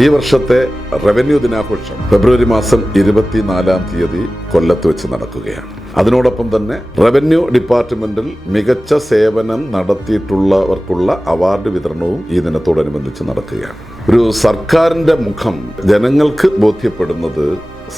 ഈ വർഷത്തെ റവന്യൂ ദിനാഘോഷം ഫെബ്രുവരി മാസം ഇരുപത്തിനാലാം തീയതി കൊല്ലത്ത് വെച്ച് നടക്കുകയാണ്. അതിനോടൊപ്പം തന്നെ റവന്യൂ ഡിപ്പാർട്ട്മെന്റിൽ മികച്ച സേവനം നടത്തിയിട്ടുള്ളവർക്കുള്ള അവാർഡ് വിതരണവും ഈ ദിനത്തോടനുബന്ധിച്ച് നടക്കുകയാണ്. ഒരു സർക്കാരിന്റെ മുഖം ജനങ്ങൾക്ക് ബോധ്യപ്പെടുന്നത്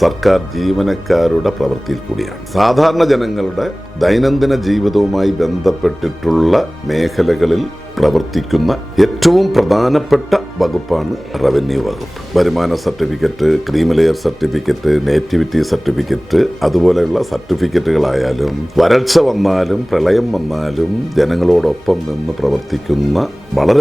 സർക്കാർ ജീവനക്കാരുടെ പ്രവൃത്തിയിൽ കൂടിയാണ്. സാധാരണ ജനങ്ങളുടെ ദൈനംദിന ജീവിതവുമായി ബന്ധപ്പെട്ടിട്ടുള്ള മേഖലകളിൽ പ്രവർത്തിക്കുന്ന ഏറ്റവും പ്രധാനപ്പെട്ട വകുപ്പാണ് റവന്യൂ വകുപ്പ്. വരുമാന certificate creamy layer certificate nativity certificate അതുപോലെയുള്ള സർട്ടിഫിക്കറ്റുകളായാലും വരൾച്ച വന്നാലും പ്രളയം വന്നാലും ജനങ്ങളോടൊപ്പം നിന്ന് പ്രവർത്തിക്കുന്ന വളരെ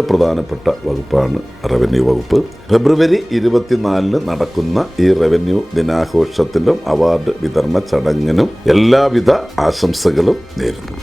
പ്രധാനപ്പെട്ട വകുപ്പാണ് റവന്യൂ വകുപ്പ്. ഫെബ്രുവരി ഇരുപത്തിനാലിന് നടക്കുന്ന ഈ റവന്യൂ ദിനാഘോഷത്തിലും അവാർഡ് വിതരണ ചടങ്ങിനും എല്ലാവിധ ആശംസകളും നേരുന്നു.